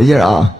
没劲儿啊！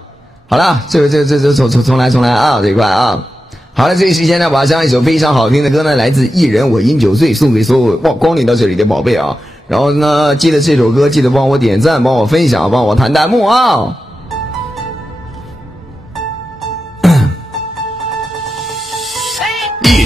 好了，这这这这重重重来重来啊！这一块啊，好了，这一时间呢，我要将一首非常好听的歌呢，来自一人我饮酒醉，送给所有光光临到这里的宝贝啊！然后呢，记得这首歌，记得帮我点赞，帮我分享，帮我弹弹幕啊！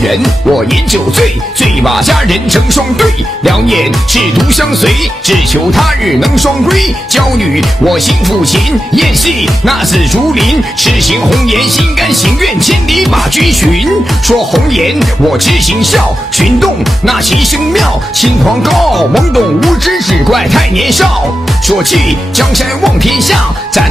人我饮酒醉，醉把佳人成双对。两眼是独相随，只求他日能双归。娇女我心抚琴，演戏那似竹林。痴情红颜，心甘情愿千里把君寻。说红颜我痴情笑，群动那奇声妙。轻狂高傲，懵懂无知，只怪太年少。说起江山望天下，斩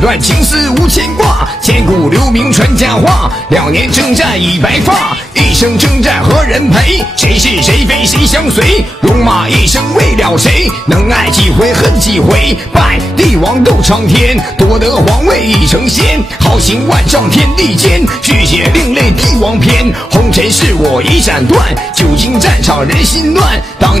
断情丝无牵挂。千古留名传佳话，两年征战已白发，一生征战何人陪？谁是谁非谁相随？戎马一生为了谁？能爱几回恨几回？拜帝王斗苍天，夺得皇位已成仙。豪情万丈天地间，续写另类帝王篇。红尘是我已斩断，久经战场人心乱。当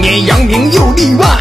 年扬名又立万，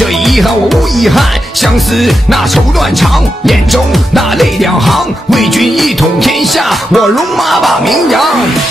这遗憾我无遗憾。相思那愁断肠，眼中那泪两行。为君一统天下，我戎马把名扬。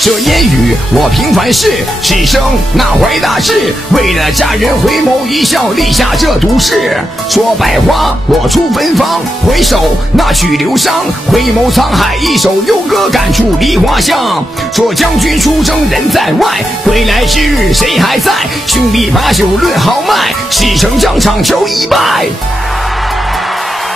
这烟雨我平凡事，此生那怀大志。为了家人回眸一笑，立下这毒誓。说百花我出芬芳，回首那曲流觞。回眸沧海一首幽歌，感触梨花香。说将军出征人在外，归来之日谁还在？兄弟把酒论豪迈，誓成疆场求一拜。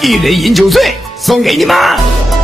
一人饮酒醉，送给你们。